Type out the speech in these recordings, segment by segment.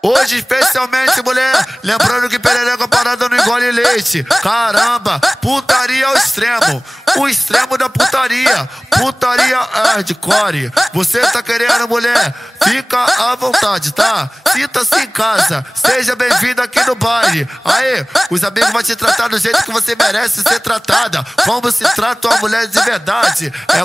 Hoje, especialmente, mulher, lembrando que perereca parada não engole leite. Caramba, putaria ao extremo. O extremo da putaria. Putaria hardcore. Você tá querendo, mulher? Fica à vontade, tá? Sinta-se em casa. Seja bem-vindo aqui no baile. Aí, os amigos vão te tratar do jeito que você merece ser tratada. Como se trata uma mulher de verdade. É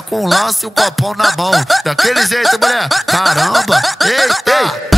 com um lance e um copão na mão. Daquele jeito, mulher. Caramba. Ei, ei.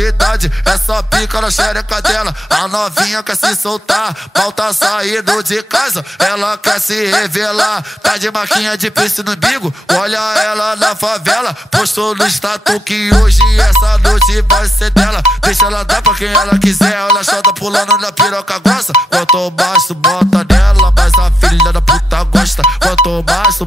É só pica na xereca dela. A novinha quer se soltar, pau tá saindo de casa, ela quer se revelar. Tá de maquinha de piercing no bigo, olha ela na favela. Postou no status que hoje essa noite vai ser dela. Deixa ela dar pra quem ela quiser, olha a chota pulando na piroca grossa. Quanto baixo bota nela, mas a filha da puta gosta. Quanto baixo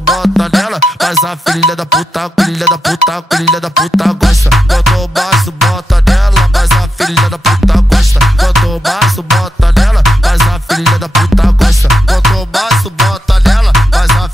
bota nela, mas a filha da puta, filha da puta, filha da puta gosta. Quanto baixo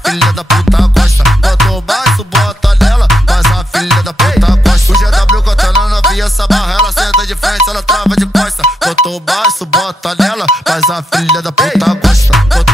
filha da puta gosta. Quanto baixo bota nela, mas a filha da puta gosta. O GW cantando na via essa barra, ela senta de frente, ela trava de costa. Quanto baixo bota nela, mas a filha da puta gosta.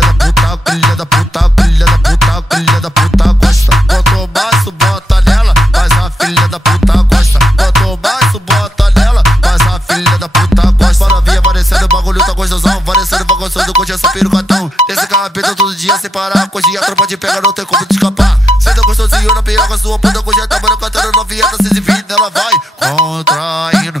Bagunçando, curte essa perucatão. Esse carrapeta todo dia sem parar. Coxinha, a tropa de pega, não tem como te escapar. Senta gostosinho na piroca, sua puta coxa tá mano cantando novinha, tá se dividindo. Ela vai contraindo,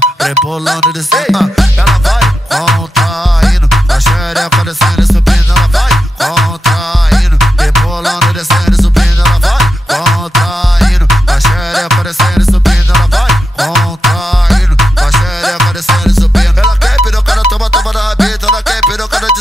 descendo. Ela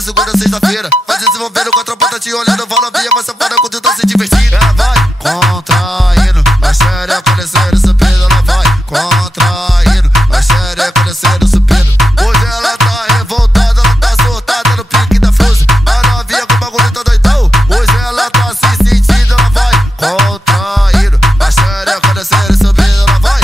segunda a sexta-feira. Vai desenvolvendo com a tropa, tá te olhando. Fala via, vai safada quando tá se divertindo. Ela vai contraindo, a xereca descendo e subindo. Ela vai contraindo, a xereca descendo e subindo. Hoje ela tá revoltada, ela tá soltada no pique da Frozen. A novinha com o bagulho tá doidão. Hoje ela tá se sentindo, ela vai contraindo, a xereca descendo e subindo. Ela vai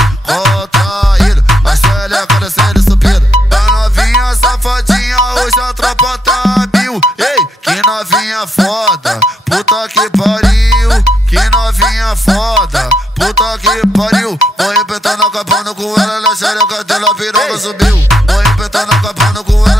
contraindo, a xereca descendo pariu. Que novinha foda, puta que pariu. Vou repetando, acabando com ela na xereca dela, piroca subiu. Vou repetando, acabando com ela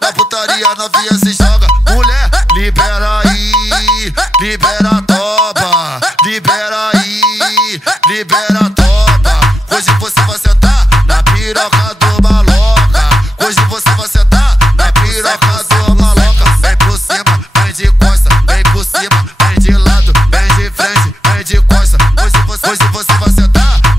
na putaria novinha se joga. Mulher, libera aí, libera a toba, libera aí, libera a toba. Hoje você vai sentar na piroca do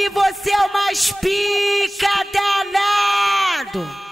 Mim você é o mais pica danado.